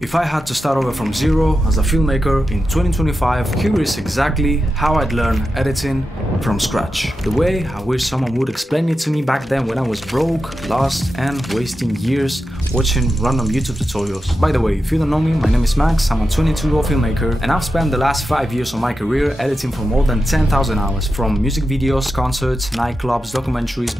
If I had to start over from zero as a filmmaker in 2025, here is exactly how I'd learn editing from scratch. The way I wish someone would explain it to me back then when I was broke, lost and wasting years watching random YouTube tutorials. By the way, if you don't know me, my name is Max, I'm a 22-year-old filmmaker and I've spent the last 5 years of my career editing for more than 10,000 hours from music videos, concerts, nightclubs, documentaries,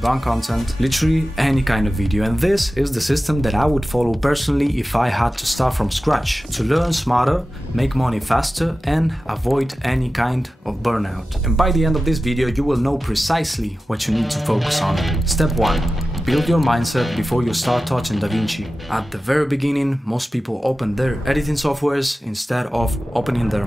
brand content, literally any kind of video and this is the system that I would follow personally if I had to start from from scratch to learn smarter, make money faster and avoid any kind of burnout. And by the end of this video you will know precisely what you need to focus on. Step 1. Build your mindset before you start touching DaVinci. At the very beginning, most people open their editing softwares instead of opening their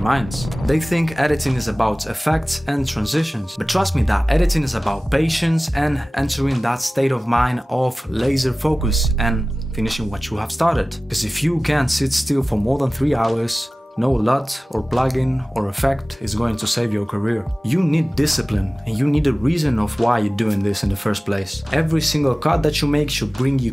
minds. They think editing is about effects and transitions, but trust me that editing is about patience and entering that state of mind of laser focus and finishing what you have started. Because if you can't sit still for more than 3 hours, no LUT or plugin or effect is going to save your career. You need discipline and you need a reason of why you're doing this in the first place. Every single cut that you make should bring you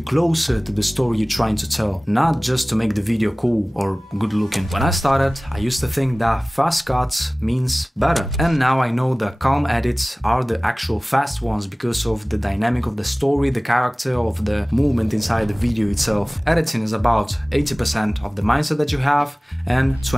closer to the story you're trying to tell, not just to make the video cool or good looking. When I started, I used to think that fast cuts means better. And now I know that calm edits are the actual fast ones because of the dynamic of the story, the character, of the movement inside the video itself. Editing is about 80% of the mindset that you have and 20%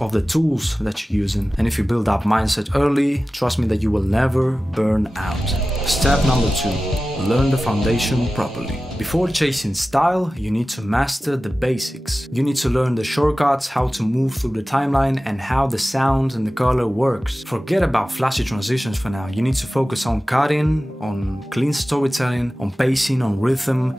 of the tools that you're using. And if you build up mindset early, trust me that you will never burn out. Step number two, learn the foundation properly. Before chasing style, you need to master the basics. You need to learn the shortcuts, how to move through the timeline and how the sound and the color works. Forget about flashy transitions for now. You need to focus on cutting, on clean storytelling, on pacing, on rhythm.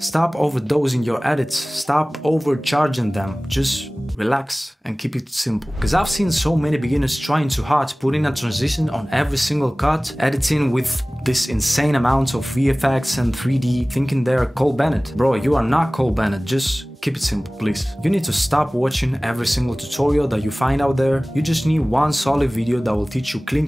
Stop overdosing your edits. Stop overcharging them. Just relax and keep it simple. Because I've seen so many beginners trying too hard, putting a transition on every single cut, editing with this insane amount of VFX and 3D, thinking they're Cole Bennett. Bro, you are not Cole Bennett, just keep it simple, please. You need to stop watching every single tutorial that you find out there. You just need one solid video that will teach you clean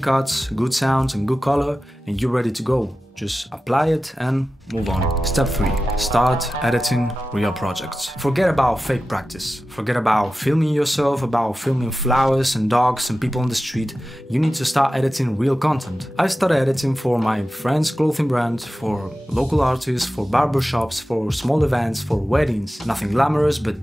cuts, good sounds and good color and you're ready to go. Just apply it and move on. Step 3. Start editing real projects. Forget about fake practice. Forget about filming yourself, about filming flowers and dogs and people on the street. You need to start editing real content. I started editing for my friend's clothing brand, for local artists, for barbershops, for small events, for weddings. Nothing glamorous, but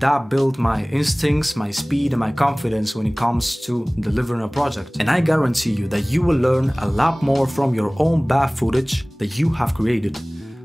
that built my instincts, my speed and my confidence when it comes to delivering a project. And I guarantee you that you will learn a lot more from your own bad footage that you have created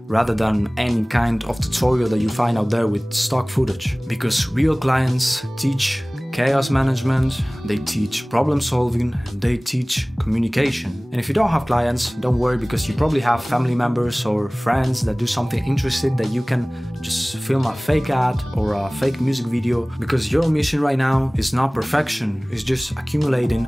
rather than any kind of tutorial that you find out there with stock footage. Because real clients teach chaos management, they teach problem solving, they teach communication. And if you don't have clients, don't worry because you probably have family members or friends that do something interesting that you can just film a fake ad or a fake music video because your mission right now is not perfection, it's just accumulating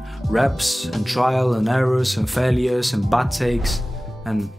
reps and trial and errors and failures and bad takes and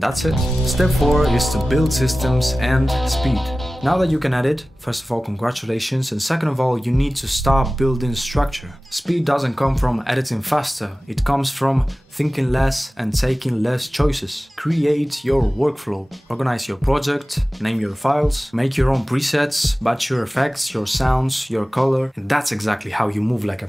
that's it. Step 4 is to build systems and speed. Now that you can edit, first of all congratulations and second of all you need to start building structure. Speed doesn't come from editing faster, it comes from thinking less and taking less choices. Create your workflow, organize your project, name your files, make your own presets, batch your effects, your sounds, your color, and that's exactly how you move like a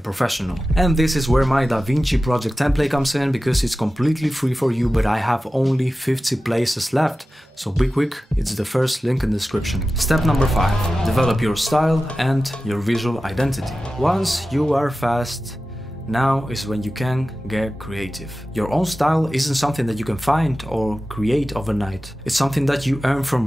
professional. And this is where my DaVinci project template comes in because it's completely free for you but I have only 50 places left, so be quick, it's the first link in the description. Step number 5. Develop your style and your visual identity. Once you are fast, now is when you can get creative. Your own style isn't something that you can find or create overnight. It's something that you earn from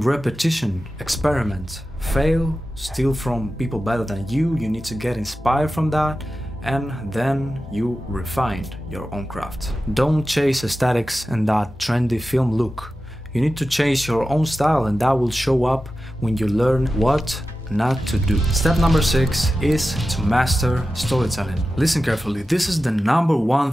repetition, experiment, fail, steal from people better than you, you need to get inspired from that and then you refine your own craft. Don't chase aesthetics and that trendy film look. You need to chase your own style and that will show up when you learn what not to do. Step number six is to master storytelling. Listen carefully, this is the number one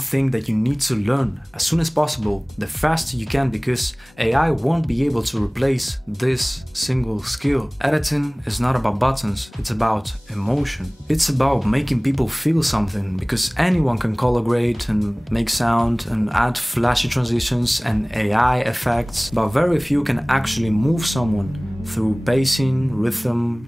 thing that you need to learn as soon as possible, the faster you can because AI won't be able to replace this single skill. Editing is not about buttons, it's about emotion. It's about making people feel something because anyone can color grade and make sound and add flashy transitions and AI effects, but very few can actually move someone through pacing, rhythm,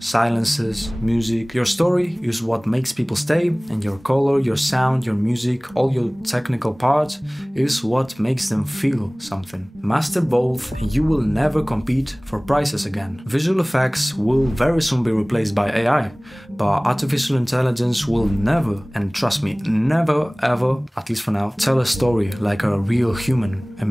silences, music. Your story is what makes people stay, and your color, your sound, your music, all your technical part is what makes them feel something. Master both, and you will never compete for prizes again. Visual effects will very soon be replaced by AI, but artificial intelligence will never, and trust me, never ever, at least for now, tell a story like a real human and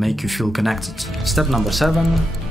make you feel connected. Step number 7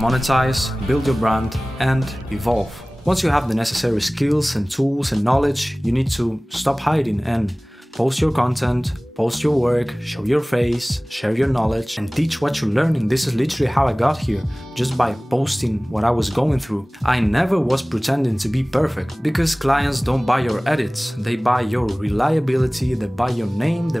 monetize, build your brand, and evolve. Once you have the necessary skills and tools and knowledge, you need to stop hiding and post your content, post your work, show your face, share your knowledge, and teach what you're learning. This is literally how I got here, just by posting what I was going through. I never was pretending to be perfect, because clients don't buy your edits, they buy your reliability, they buy your name, they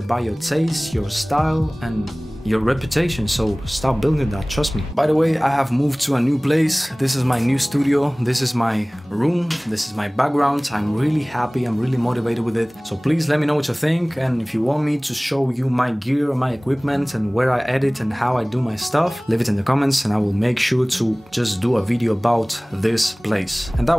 buy your taste, your style, and your reputation so start building that trust me. By the way i have moved to a new place. This is my new studio. This is my room. This is my background. I'm really happy. I'm really motivated with it. So please let me know what you think. And if you want me to show you my gear my equipment and where i edit and how i do my stuff leave it in the comments and i will make sure to just do a video about this place. And that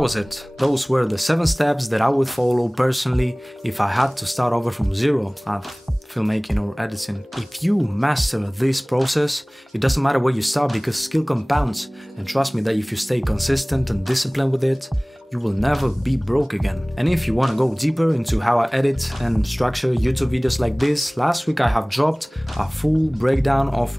was it. Those were the seven steps that i would follow personally if i had to start over from zero. At filmmaking or editing. If you master this process, it doesn't matter where you start because skill compounds and trust me that if you stay consistent and disciplined with it, you will never be broke again. And if you want to go deeper into how I edit and structure YouTube videos like this, last week I have dropped a full breakdown of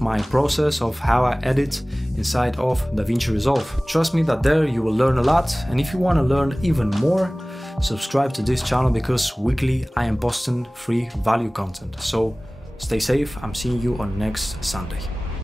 my process of how I edit inside of DaVinci Resolve. Trust me that there you will learn a lot and if you want to learn even more, subscribe to this channel because weekly I am posting free value content. So stay safe, I'm seeing you on next Sunday.